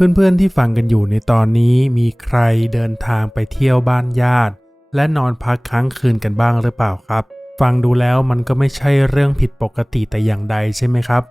เพื่อนๆที่ฟังกันอยู่ในตอนนี้มีใครเดินทางไปเที่ยวบ้านญาติ และนอนพักค้างคืนกันบ้างหรือเปล่าครับ ฟังดูแล้วมันก็ไม่ใช่เรื่องผิดปกติแต่อย่างใดใช่ไหมครับ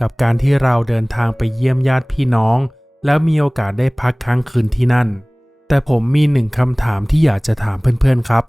กับการที่เราเดินทางไปเยี่ยมญาติพี่น้อง แล้วมีโอกาสได้พักค้างคืนที่นั่น แต่ผมมีหนึ่งคำถามที่อยากจะถามเพื่อนๆครับ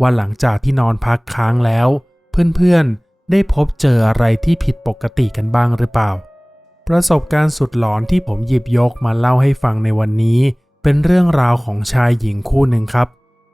ว่าหลังจากที่นอนพักค้างแล้ว เพื่อนๆได้พบเจออะไรที่ผิดปกติกันบ้างหรือเปล่า ประสบการณ์สุดหลอนที่ผมหยิบยกมาเล่าให้ฟังในวันนี้ เป็นเรื่องราวของชายหญิงคู่หนึ่งครับ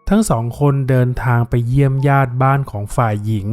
ทั้งสองคนเดินทางไปเยี่ยมญาติบ้านของฝ่ายหญิง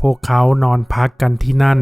พวกเขานอนพักกันที่นั่น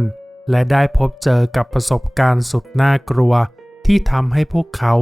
และได้พบเจอกับประสบการณ์สุดน่ากลัว ที่ทำให้พวกเขา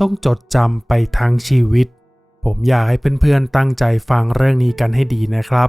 ต้องจดจำไปทั้งชีวิต ผมอยากให้เพื่อนๆตั้งใจฟังเรื่องนี้กันให้ดีนะครับ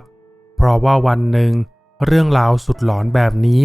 เพราะว่าวันหนึ่งเรื่องราวสุดหลอนแบบนี้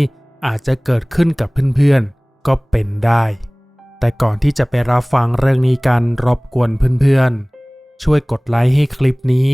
อาจจะเกิดขึ้นกับเพื่อนๆ ก็เป็นได้ แต่ก่อนที่จะไปรับฟังเรื่องนี้กันรบกวนเพื่อนๆ ช่วยกดไลค์ให้คลิปนี้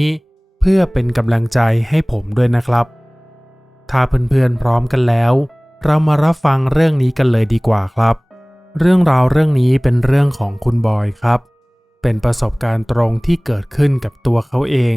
เพื่อเป็นกำลังใจให้ผมด้วยนะครับ ถ้าเพื่อนๆพร้อมกันแล้ว เรามารับฟังเรื่องนี้กันเลยดีกว่าครับ เรื่องราวเรื่องนี้เป็นเรื่องของคุณบอยครับ เป็นประสบการณ์ตรงที่เกิดขึ้นกับตัวเขาเอง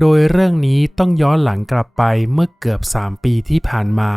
โดยเรื่องนี้ต้องย้อนหลังกลับไปเมื่อเกือบ 3 ปีที่ผ่านมา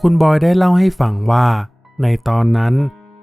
คุณบอยได้เล่าให้ฟังว่า ในตอนนั้น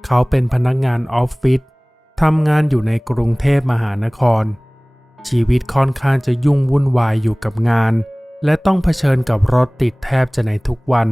เขาเป็นพนักงานออฟฟิศทำงานอยู่ในกรุงเทพมหานคร ชีวิตค่อนข้างจะยุ่งวุ่นวายอยู่กับงาน และต้องเผชิญกับรถติดแทบจะในทุกวัน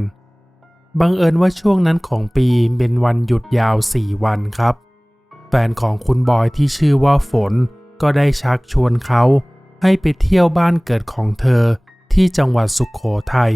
บังเอิญว่าช่วงนั้นของปีเป็นวันหยุดยาว 4 วันครับ แฟนของคุณบอยที่ชื่อว่าฝนก็ได้ชักชวนเขาให้ไปเที่ยวบ้านเกิดของเธอที่จังหวัดสุขโขทัย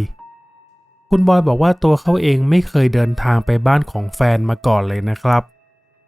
คุณบอยบอกว่าตัวเขาเองไม่เคยเดินทางไปบ้านของแฟนมาก่อนเลยนะครับ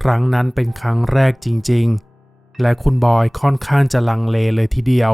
ครั้งนั้นเป็นครั้งแรกจริงๆ และคุณบอยค่อนข้างจะลังเลเลยทีเดียว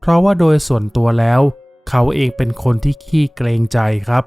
เพราะว่าโดยส่วนตัวแล้ว เขาเองเป็นคนที่ขี้เกรงใจครับ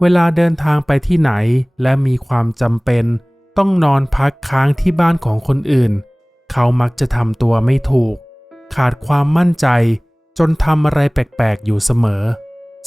เวลาเดินทางไปที่ไหนและมีความจำเป็น ต้องนอนพักค้างที่บ้านของคนอื่น เขามักจะทำตัวไม่ถูก ขาดความมั่นใจจนทำอะไรแปลกๆอยู่เสมอ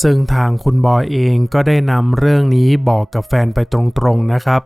ซึ่งทางคุณบอยเองก็ได้นำเรื่องนี้บอกกับแฟนไปตรงๆนะครับ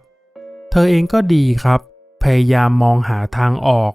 เธอเองก็ดีครับ พยายามมองหาทางออก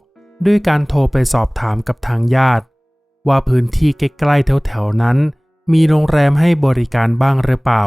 ด้วยการโทรไปสอบถามกับทางญาติ ว่าพื้นที่ใกล้ๆแถวๆนั้น มีโรงแรมให้บริการบ้างหรือเปล่า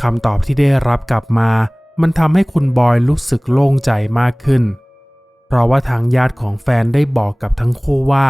คำตอบที่ได้รับกลับมา มันทำให้คุณบอยรู้สึกโล่งใจมากขึ้น เพราะว่าทางญาติของแฟนได้บอกกับทั้งคู่ว่า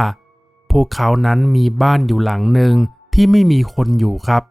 พวกเขานั้นมีบ้านอยู่หลังหนึ่ง ที่ไม่มีคนอยู่ครับ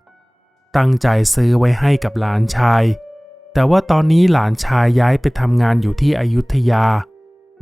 ตั้งใจซื้อไว้ให้กับหลานชาย แต่ว่าตอนนี้หลานชายย้ายไปทำงานอยู่ที่อยุธยา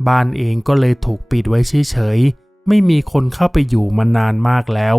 บ้านเองก็เลยถูกปิดไว้เฉยๆ ไม่มีคนเข้าไปอยู่มานานมากแล้ว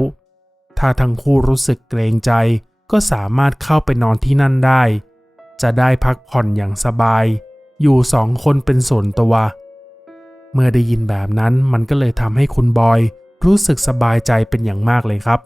ถ้าทั้งคู่รู้สึกเกรงใจ ก็สามารถเข้าไปนอนที่นั่นได้ จะได้พักผ่อนอย่างสบาย อยู่สองคนเป็นส่วนตัว เมื่อได้ยินแบบนั้นมันก็เลยทำให้คุณบอยรู้สึกสบายใจเป็นอย่างมากเลยครับ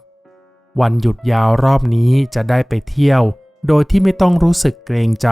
วันหยุดยาวรอบนี้จะได้ไปเที่ยว โดยที่ไม่ต้องรู้สึกเกรงใจ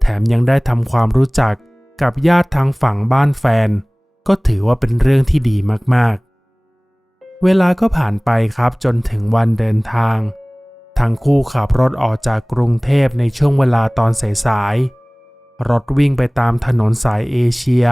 แถมยังได้ทำความรู้จักกับญาติทางฝั่งบ้านแฟน ก็ถือว่าเป็นเรื่องที่ดีมากๆ เวลาก็ผ่านไปครับจนถึงวันเดินทาง ทั้งคู่ขับรถออกจากกรุงเทพในช่วงเวลาตอนสายๆ รถวิ่งไปตามถนนสายเอเชีย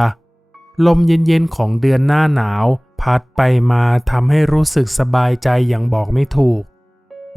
ลมเย็นๆของเดือนหน้าหนาว พัดไปมาทำให้รู้สึกสบายใจอย่างบอกไม่ถูก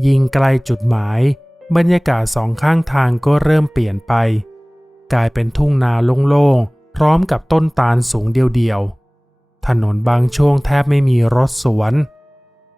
ยิ่งใกล้จุดหมาย บรรยากาศสองข้างทางก็เริ่มเปลี่ยนไป กลายเป็นทุ่งนาโล่งๆ พร้อมกับต้นตาลสูงเดียวๆ ถนนบางช่วงแทบไม่มีรถสวน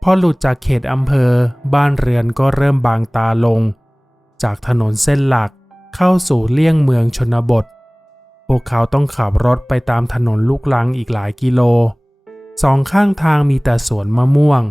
พอหลุดจากเขตอำเภอ บ้านเรือนก็เริ่มบางตาลง จากถนนเส้นหลักเข้าสู่เลี่ยงเมืองชนบท พวกเขาต้องขับรถไปตามถนนลูกลังอีกหลายกิโล สองข้างทางมีแต่สวนมะม่วง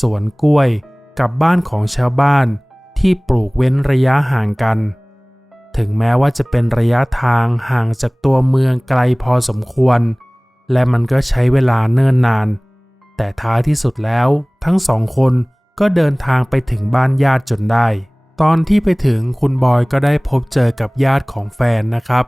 สวนกล้วย กับบ้านของชาวบ้านที่ปลูกเว้นระยะห่างกัน ถึงแม้ว่าจะเป็นระยะทางห่างจากตัวเมืองไกลพอสมควร และมันก็ใช้เวลาเนิ่นนาน แต่ท้ายที่สุดแล้วทั้งสองคนก็เดินทางไปถึงบ้านญาติจนได้ ตอนที่ไปถึงคุณบอยก็ได้พบเจอกับญาติของแฟนนะครับ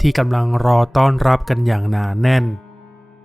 ที่กำลังรอต้อนรับกันอย่างหนาแน่น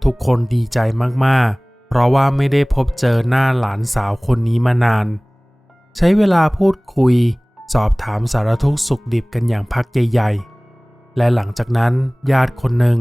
ทุกคนดีใจมากๆ เพราะว่าไม่ได้พบเจอหน้าหลานสาวคนนี้มานาน ใช้เวลาพูดคุย สอบถามสารทุกสุขดิบกันอย่างพักใหญ่ๆ และหลังจากนั้นญาติคนหนึ่ง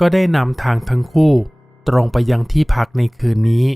ก็ได้นำทางทั้งคู่ ตรงไปยังที่พักในคืนนี้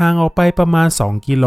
ห่างออกไปประมาณ 2 กิโล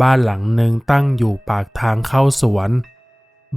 บ้านหลังหนึ่งตั้งอยู่ปากทางเข้าสวน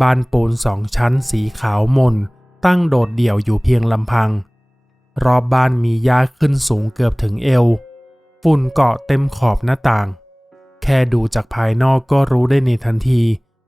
บ้านปูนสองชั้นสีขาวมนตั้งโดดเดี่ยวอยู่เพียงลำพัง รอบบ้านมีหญ้าขึ้นสูงเกือบถึงเอว ฝุ่นเกาะเต็มขอบหน้าต่าง แค่ดูจากภายนอกก็รู้ได้ในทันที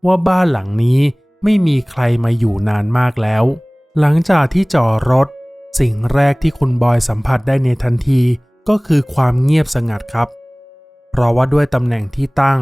ว่าบ้านหลังนี้ไม่มีใครมาอยู่นานมากแล้ว หลังจากที่จอดรถ สิ่งแรกที่คุณบอยสัมผัสได้ในทันทีก็คือความเงียบสงัดครับ เพราะว่าด้วยตำแหน่งที่ตั้ง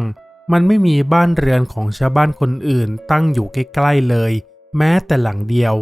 มันไม่มีบ้านเรือนของชาวบ้านคนอื่นตั้งอยู่ใกล้ๆเลย แม้แต่หลังเดียว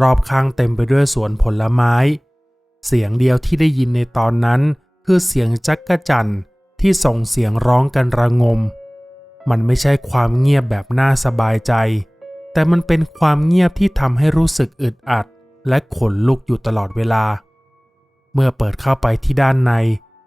รอบข้างเต็มไปด้วยสวนผลไม้ เสียงเดียวที่ได้ยินในตอนนั้น คือเสียงจักกะจันที่ส่งเสียงร้องกันระงม มันไม่ใช่ความเงียบแบบน่าสบายใจ แต่มันเป็นความเงียบที่ทำให้รู้สึกอึดอัด และขนลุกอยู่ตลอดเวลา เมื่อเปิดเข้าไปที่ด้านใน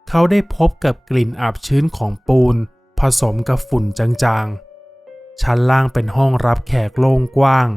เขาได้พบกับกลิ่นอับชื้นของปูน ผสมกับฝุ่นจางๆ ชั้นล่างเป็นห้องรับแขกโล่งกว้าง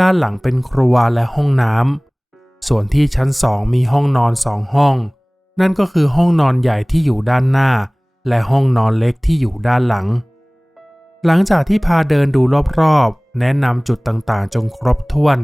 ด้านหลังเป็นครัวและห้องน้ำ ส่วนที่ชั้นสองมีห้องนอนสองห้อง นั่นก็คือห้องนอนใหญ่ที่อยู่ด้านหน้า และห้องนอนเล็กที่อยู่ด้านหลัง หลังจากที่พาเดินดูรอบๆ แนะนำจุดต่างๆ จนครบถ้วน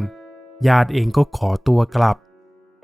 ญาติเองก็ขอตัวกลับ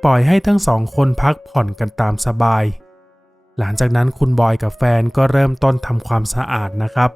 ปล่อยให้ทั้งสองคนพักผ่อนกันตามสบาย หลังจากนั้นคุณบอยกับแฟนก็เริ่มต้นทำความสะอาดนะครับ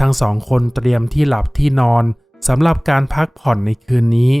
ทั้งสองคนเตรียมที่หลับที่นอน สำหรับการพักผ่อนในคืนนี้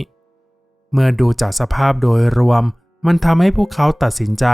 เมื่อดูจากสภาพโดยรวม มันทำให้พวกเขาตัดสินใจ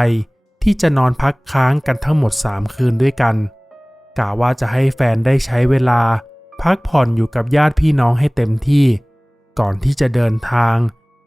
ที่จะนอนพักค้างกันทั้งหมด 3 คืนด้วยกันกะว่าจะให้แฟนได้ใช้เวลา พักผ่อนอยู่กับญาติพี่น้องให้เต็มที่ ก่อนที่จะเดินทาง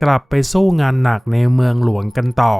กลับไปสู้งานหนักในเมืองหลวงกันต่อ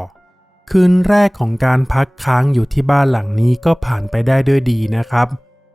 คืนแรกของการพักค้างอยู่ที่บ้านหลังนี้ก็ผ่านไปได้ด้วยดีนะครับ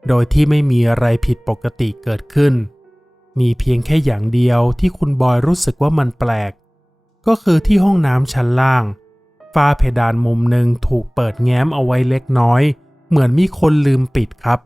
โดยที่ไม่มีอะไรผิดปกติเกิดขึ้น มีเพียงแค่อย่างเดียวที่คุณบอยรู้สึกว่ามันแปลก ก็คือที่ห้องน้ำชั้นล่าง ฝ้าเพดานมุมหนึ่งถูกเปิดแง้มเอาไว้เล็กน้อย เหมือนมีคนลืมปิดครับ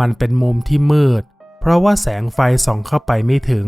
มันเป็นมุมที่มืด เพราะว่าแสงไฟส่องเข้าไปไม่ถึง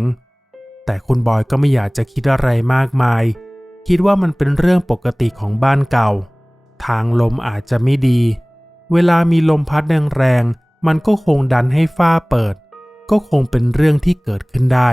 แต่คุณบอยก็ไม่อยากจะคิดอะไรมากมาย คิดว่ามันเป็นเรื่องปกติของบ้านเก่า ทางลมอาจจะไม่ดี เวลามีลมพัดแรงๆมันก็คงดันให้ฝ้าเปิด ก็คงเป็นเรื่องที่เกิดขึ้นได้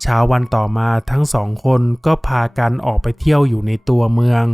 เช้าวันต่อมาทั้งสองคนก็พากันออกไปเที่ยวอยู่ในตัวเมือง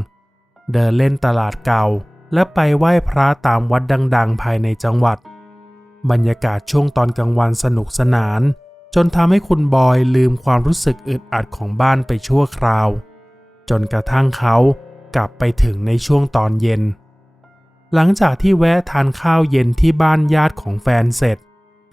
เดินเล่นตลาดเก่า และไปไหว้พระตามวัดดัง ๆ ภายในจังหวัด บรรยากาศช่วงตอนกลางวันสนุกสนาน จนทำให้คุณบอยลืมความรู้สึกอึดอัดของบ้านไปชั่วคราว จนกระทั่งเขากลับไปถึงในช่วงตอนเย็น หลังจากที่แวะทานข้าวเย็นที่บ้านญาติของแฟนเสร็จ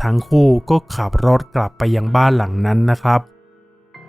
ทั้งคู่ก็ขับรถกลับไปยังบ้านหลังนั้นนะครับ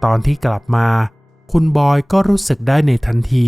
ตอนที่กลับมา คุณบอยก็รู้สึกได้ในทันที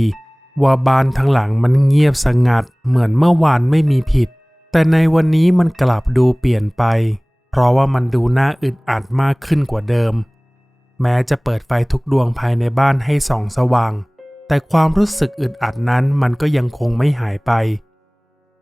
ว่าบ้านทั้งหลังมันเงียบสงัดเหมือนเมื่อวานไม่มีผิด แต่ในวันนี้มันกลับดูเปลี่ยนไป เพราะว่ามันดูน่าอึดอัดมากขึ้นกว่าเดิม แม้จะเปิดไฟทุกดวงภายในบ้านให้ส่องสว่าง แต่ความรู้สึกอึดอัดนั้นมันก็ยังคงไม่หายไป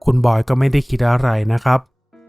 คุณบอยก็ไม่ได้คิดอะไรนะครับ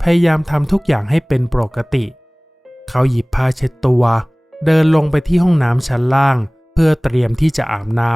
พยายามทำทุกอย่างให้เป็นปกติ เขาหยิบผ้าเช็ดตัว เดินลงไปที่ห้องน้ำชั้นล่าง เพื่อเตรียมที่จะอาบน้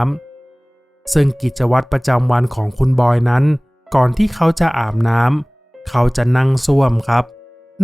ำซึ่งกิจวัตรประจำวันของคุณบอยนั้น ก่อนที่เขาจะอาบน้ำเขาจะนั่งซ่วมครับ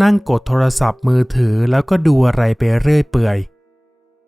นั่งกดโทรศัพท์มือถือแล้วก็ดูอะไรไปเรื่อยเปื่อย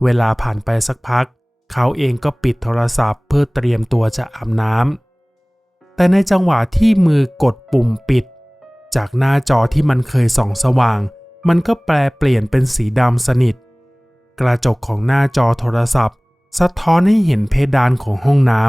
เวลาผ่านไปสักพัก เขาเองก็ปิดโทรศัพท์ เพื่อเตรียมตัวจะอาบน้ำแต่ในจังหวะที่มือกดปุ่มปิด จากหน้าจอที่มันเคยส่องสว่าง มันก็แปลเปลี่ยนเป็นสีดำสนิท กระจกของหน้าจอโทรศัพท์ สะท้อนให้เห็นเพดานของห้องน้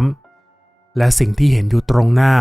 ำและสิ่งที่เห็นอยู่ตรงหน้า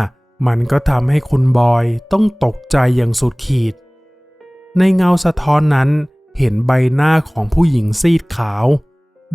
มันก็ทำให้คุณบอยต้องตกใจอย่างสุดขีด ในเงาสะท้อนนั้นเห็นใบหน้าของผู้หญิงซีดขาว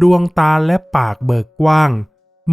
ดวงตาและปากเบิกกว้าง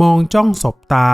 มองจ้องสบตา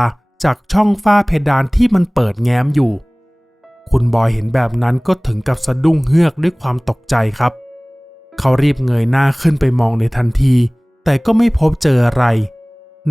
จากช่องฝ้าเพดานที่มันเปิดแง้มอยู่ คุณบอยเห็นแบบนั้นก็ถึงกับสะดุ้งเฮือกด้วยความตกใจครับ เขารีบเงยหน้าขึ้นไปมองในทันที แต่ก็ไม่พบเจออะไร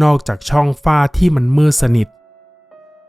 นอกจากช่องฝ้าที่มันมืดสนิท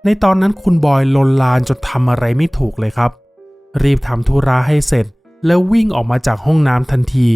ในตอนนั้นคุณบอยลนลานจนทำอะไรไม่ถูกเลยครับ รีบทำธุระให้เสร็จ แล้ววิ่งออกมาจากห้องน้ำทันที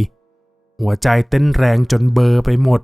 หัวใจเต้นแรงจนเบลอไปหมด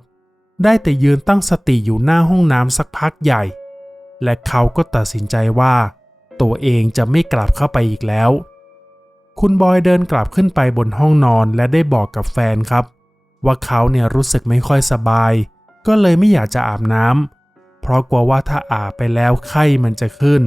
ได้แต่ยืนตั้งสติอยู่หน้าห้องน้ำสักพักใหญ่ และเขาก็ตัดสินใจว่า ตัวเองจะไม่กลับเข้าไปอีกแล้ว คุณบอยเดินกลับขึ้นไปบนห้องนอนและได้บอกกับแฟนครับ ว่าเขาเนี่ยรู้สึกไม่ค่อยสบาย ก็เลยไม่อยากจะอาบน้ำเพราะกลัวว่าถ้าอาบไปแล้วไข้มันจะขึ้น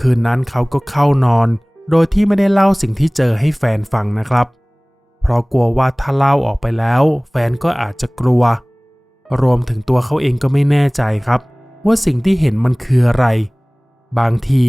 คืนนั้นเขาก็เข้านอน โดยที่ไม่ได้เล่าสิ่งที่เจอให้แฟนฟังนะครับ เพราะกลัวว่าถ้าเล่าออกไปแล้ว แฟนก็อาจจะกลัว รวมถึงตัวเขาเองก็ไม่แน่ใจครับ ว่าสิ่งที่เห็นมันคืออะไร บางที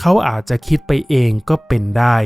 เขาอาจจะคิดไปเองก็เป็นได้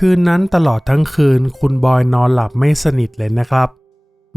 คืนนั้นตลอดทั้งคืนคุณบอยนอนหลับไม่สนิทเลยนะครับ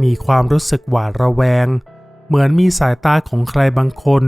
มีความรู้สึกหวาดระแวง เหมือนมีสายตาของใครบางคน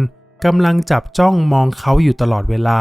กำลังจับจ้องมองเขาอยู่ตลอดเวลา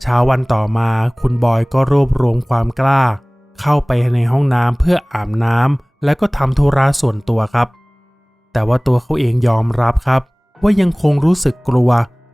เช้าวันต่อมาคุณบอยก็รวบรวมความกล้า เข้าไปในห้องน้ำเพื่ออาบน้ำและก็ทำธุระส่วนตัวครับ แต่ว่าตัวเขาเองยอมรับครับ ว่ายังคงรู้สึกกลัว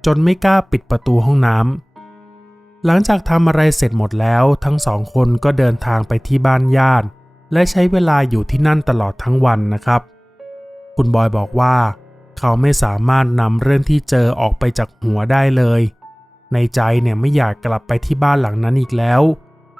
จนไม่กล้าปิดประตูห้องน้ำหลังจากทำอะไรเสร็จหมดแล้ว ทั้งสองคนก็เดินทางไปที่บ้านญาติ และใช้เวลาอยู่ที่นั่นตลอดทั้งวันนะครับ คุณบอยบอกว่า เขาไม่สามารถนำเรื่องที่เจอออกไปจากหัวได้เลย ในใจเนี่ยไม่อยากกลับไปที่บ้านหลังนั้นอีกแล้ว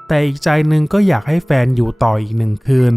แต่อีกใจหนึ่งก็อยากให้แฟนอยู่ต่ออีกหนึ่งคืน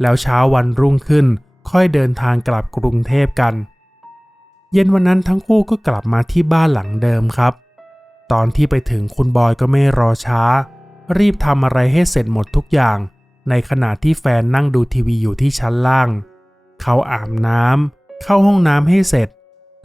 แล้วเช้าวันรุ่งขึ้นค่อยเดินทางกลับกรุงเทพกัน เย็นวันนั้นทั้งคู่ก็กลับมาที่บ้านหลังเดิมครับ ตอนที่ไปถึงคุณบอยก็ไม่รอช้า รีบทำอะไรให้เสร็จหมดทุกอย่าง ในขณะที่แฟนนั่งดูทีวีอยู่ที่ชั้นล่าง เขาอาบน้ำเข้าห้องน้ำให้เสร็จ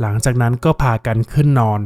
หลังจากนั้นก็พากันขึ้นนอน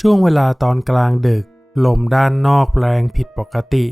ช่วงเวลาตอนกลางดึก ลมด้านนอกแรงผิดปกติ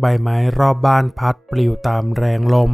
ใบไม้รอบบ้านพัดปลิวตามแรงลม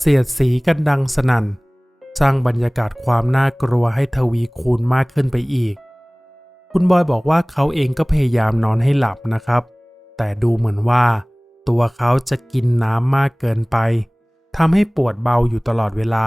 เสียดสีกันดังสนั่น สร้างบรรยากาศความน่ากลัวให้ทวีคูณมากขึ้นไปอีก คุณบอยบอกว่าเขาเองก็พยายามนอนให้หลับนะครับ แต่ดูเหมือนว่า ตัวเขาจะกินน้ำมากเกินไปทำให้ปวดเบาอยู่ตลอดเวลา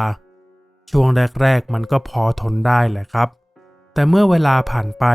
ช่วงแรกๆมันก็พอทนได้แหละครับ แต่เมื่อเวลาผ่านไป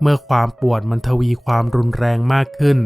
เมื่อความปวดมันทวีความรุนแรงมากขึ้น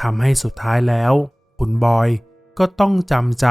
ทำให้สุดท้ายแล้ว คุณบอยก็ต้องจำใจ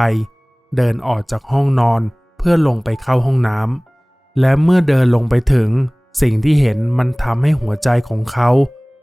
เดินออกจากห้องนอน เพื่อลงไปเข้าห้องน้ำและเมื่อเดินลงไปถึง สิ่งที่เห็นมันทำให้หัวใจของเขา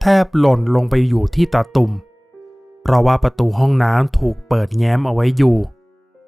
แทบหล่นลงไปอยู่ที่ตาตุ่ม เพราะว่าประตูห้องน้ำถูกเปิดแง้มเอาไว้อยู่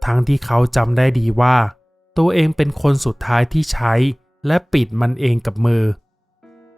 ทั้งที่เขาจำได้ดีว่า ตัวเองเป็นคนสุดท้ายที่ใช้และปิดมันเองกับมือ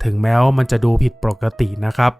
ถึงแม้ว่ามันจะดูผิดปกตินะครับ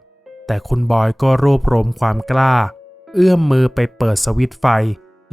แต่คุณบอยก็รวบรวมความกล้า เอื้อมมือไปเปิดสวิตไฟ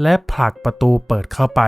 และผลักประตูเปิดเข้าไป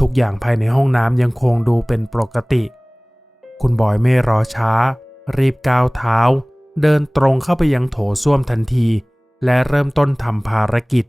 ทุกอย่างภายในห้องน้ำยังคงดูเป็นปกติ คุณบอยไม่รอช้า รีบก้าวเท้า เดินตรงเข้าไปยังโถส้วมทันที และเริ่มต้นทำภารกิจ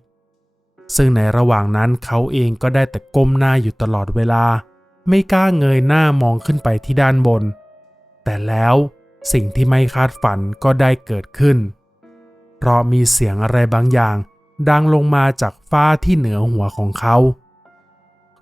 ซึ่งในระหว่างนั้นเขาเองก็ได้แต่ก้มหน้าอยู่ตลอดเวลา ไม่กล้าเงยหน้ามองขึ้นไปที่ด้านบน แต่แล้วสิ่งที่ไม่คาดฝันก็ได้เกิดขึ้น เพราะมีเสียงอะไรบางอย่าง ดังลงมาจากฟ้าที่เหนือหัวของเขา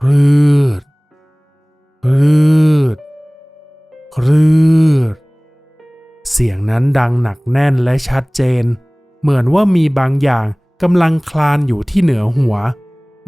รืดครืดครืดเสียงนั้นดังหนักแน่นและชัดเจน เหมือนว่ามีบางอย่างกำลังคลานอยู่ที่เหนือหัว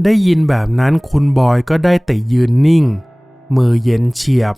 ได้ยินแบบนั้นคุณบอยก็ได้แต่ยืนนิ่ง มือเย็นเฉียบ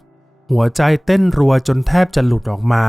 หัวใจเต้นรัวจนแทบจะหลุดออกมา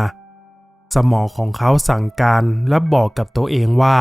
สมองของเขาสั่งการและบอกกับตัวเองว่า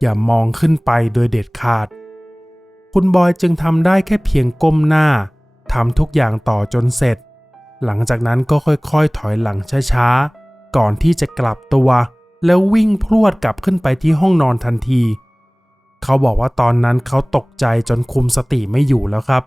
อย่ามองขึ้นไปโดยเด็ดขาด คุณบอยจึงทำได้แค่เพียงก้มหน้าทำทุกอย่างต่อจนเสร็จ หลังจากนั้นก็ค่อยๆถอยหลังช้าๆ ก่อนที่จะกลับตัว แล้ววิ่งพรวดกลับขึ้นไปที่ห้องนอนทันที เขาบอกว่าตอนนั้นเขาตกใจจนคุมสติไม่อยู่แล้วครับ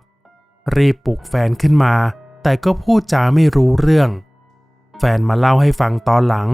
รีบปลุกแฟนขึ้นมา แต่ก็พูดจาไม่รู้เรื่อง แฟนมาเล่าให้ฟังตอนหลัง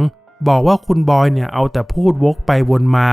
บอกว่าคุณบอยเนี่ยเอาแต่พูดวกไปวนมา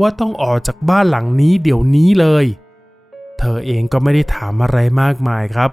ว่าต้องออกจากบ้านหลังนี้เดี๋ยวนี้เลย เธอเองก็ไม่ได้ถามอะไรมากมายครับ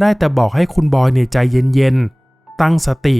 ได้แต่บอกให้คุณบอยเนี่ยใจเย็นๆ ตั้งสติ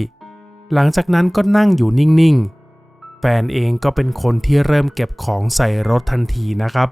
หลังจากนั้นก็นั่งอยู่นิ่งๆ แฟนเองก็เป็นคนที่เริ่มเก็บของใส่รถทันทีนะครับ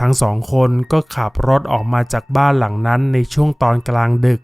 ทั้งสองคนก็ขับรถออกมาจากบ้านหลังนั้นในช่วงตอนกลางดึก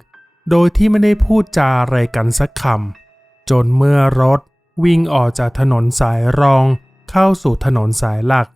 โดยที่ไม่ได้พูดจาอะไรกันสักคำจนเมื่อรถวิ่งออกจากถนนสายรองเข้าสู่ถนนสายหลัก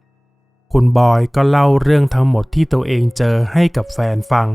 คุณบอยก็เล่าเรื่องทั้งหมดที่ตัวเองเจอให้กับแฟนฟัง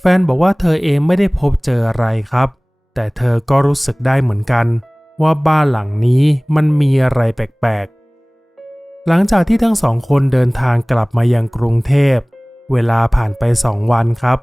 แฟนบอกว่าเธอเองไม่ได้พบเจออะไรครับ แต่เธอก็รู้สึกได้เหมือนกัน ว่าบ้านหลังนี้มันมีอะไรแปลกๆ หลังจากที่ทั้งสองคนเดินทางกลับมายังกรุงเทพ เวลาผ่านไปสองวันครับ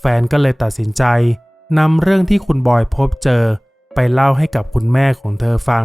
แฟนก็เลยตัดสินใจนำเรื่องที่คุณบอยพบเจอ ไปเล่าให้กับคุณแม่ของเธอฟัง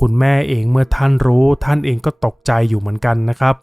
คุณแม่เองเมื่อท่านรู้ท่านเองก็ตกใจอยู่เหมือนกันนะครับ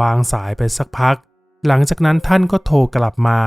วางสายไปสักพัก หลังจากนั้นท่านก็โทรกลับมา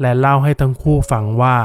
และเล่าให้ทั้งคู่ฟังว่า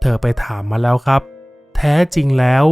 เธอไปถามมาแล้วครับ แท้จริงแล้ว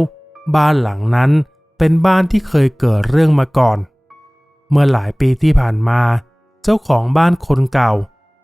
บ้านหลังนั้นเป็นบ้านที่เคยเกิดเรื่องมาก่อน เมื่อหลายปีที่ผ่านมา เจ้าของบ้านคนเก่า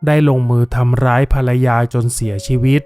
ได้ลงมือทำร้ายภรรยาจนเสียชีวิต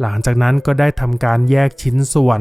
หลังจากนั้นก็ได้ทำการแยกชิ้นส่วน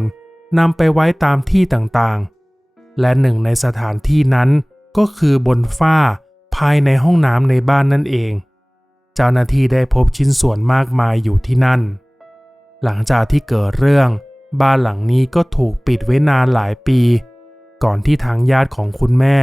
นำไปไว้ตามที่ต่างๆ และหนึ่งในสถานที่นั้นก็คือบนฝ้าภายในห้องน้ำในบ้านนั่นเอง เจ้าหน้าที่ได้พบชิ้นส่วนมากมายอยู่ที่นั่น หลังจากที่เกิดเรื่อง บ้านหลังนี้ก็ถูกปิดไว้นานหลายปี ก่อนที่ทางญาติของคุณแม่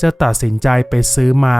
จะตัดสินใจไปซื้อมา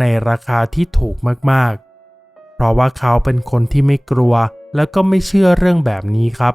ในราคาที่ถูกมากๆ เพราะว่าเขาเป็นคนที่ไม่กลัวและก็ไม่เชื่อเรื่องแบบนี้ครับ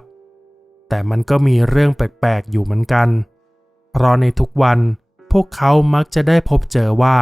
แต่มันก็มีเรื่องแปลกๆอยู่เหมือนกัน เพราะในทุกวันพวกเขามักจะได้พบเจอว่า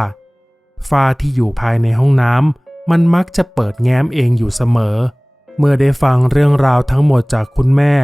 ฝ้าที่อยู่ภายในห้องน้ำมันมักจะเปิดแง้มเองอยู่เสมอ เมื่อได้ฟังเรื่องราวทั้งหมดจากคุณแม่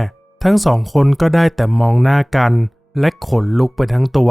ทั้งสองคนก็ได้แต่มองหน้ากันและขนลุกไปทั้งตัว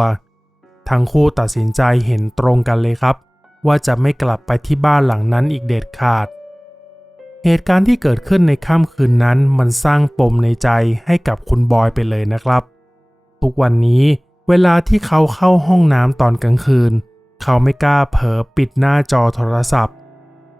ทั้งคู่ตัดสินใจเห็นตรงกันเลยครับ ว่าจะไม่กลับไปที่บ้านหลังนั้นอีกเด็ดขาด เหตุการณ์ที่เกิดขึ้นในค่ำคืนนั้นมันสร้างปมในใจให้กับคุณบอยไปเลยนะครับ ทุกวันนี้เวลาที่เขาเข้าห้องน้ำตอนกลางคืน เขาไม่กล้าเผลอปิดหน้าจอโทรศัพท์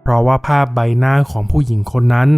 เพราะว่าภาพใบหน้าของผู้หญิงคนนั้น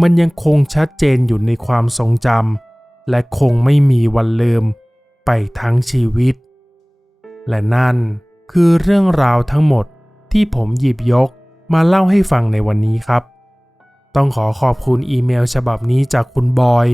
มันยังคงชัดเจนอยู่ในความทรงจำและคงไม่มีวันลืม ไปทั้งชีวิต และนั่นคือเรื่องราวทั้งหมดที่ผมหยิบยกมาเล่าให้ฟังในวันนี้ครับ ต้องขอขอบคุณอีเมลฉบับนี้จากคุณบอย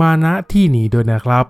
มาณที่หนีด้วยนะครับ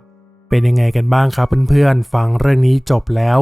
เป็นยังไงกันบ้างครับเพื่อนๆ ฟังเรื่องนี้จบแล้ว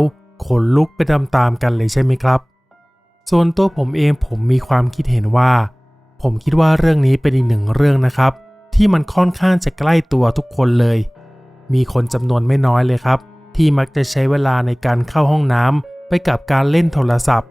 ขนลุกไปตามๆกันเลยใช่ไหมครับ ส่วนตัวผมเองผมมีความคิดเห็นว่า ผมคิดว่าเรื่องนี้เป็นอีกหนึ่งเรื่องนะครับ ที่มันค่อนข้างจะใกล้ตัวทุกคนเลย มีคนจำนวนไม่น้อยเลยครับ ที่มักจะใช้เวลาในการเข้าห้องน้ำไปกับการเล่นโทรศัพท์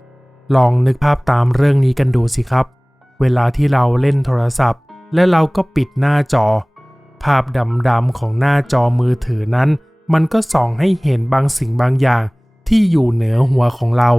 ลองนึกภาพตามเรื่องนี้กันดูสิครับ เวลาที่เราเล่นโทรศัพท์ และเราก็ปิดหน้าจอ ภาพดำๆของหน้าจอมือถือนั้น มันก็ส่องให้เห็นบางสิ่งบางอย่างที่อยู่เหนือหัวของเรา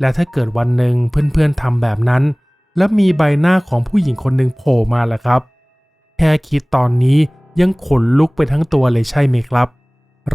และถ้าเกิดวันหนึ่งเพื่อนๆทำแบบนั้น และมีใบหน้าของผู้หญิงคนหนึ่งโผล่มาล่ะครับ แค่คิดตอนนี้ยังขนลุกไปทั้งตัวเลยใช่ไหมครับ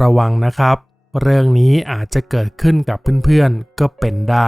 ระวังนะครับ เรื่องนี้อาจจะเกิดขึ้นกับเพื่อนๆก็เป็นได้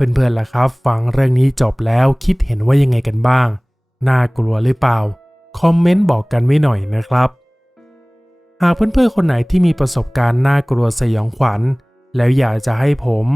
เพื่อนๆล่ะครับ ฟังเรื่องนี้จบแล้วคิดเห็นว่ายังไงกันบ้าง น่ากลัวหรือเปล่า คอมเมนต์บอกกันไว้หน่อยนะครับ หากเพื่อนๆคนไหนที่มีประสบการณ์น่ากลัวสยองขวัญ แล้วอยากจะให้ผม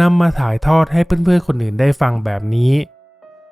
นำมาถ่ายทอดให้เพื่อนๆคนอื่นได้ฟังแบบนี้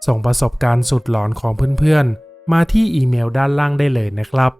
ส่งประสบการณ์สุดหลอนของเพื่อนๆ มาที่อีเมลด้านล่างได้เลยนะครับ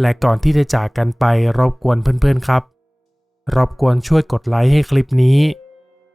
และก่อนที่จะจากกันไปรบกวนเพื่อนๆครับ รบกวนช่วยกดไลค์ให้คลิปนี้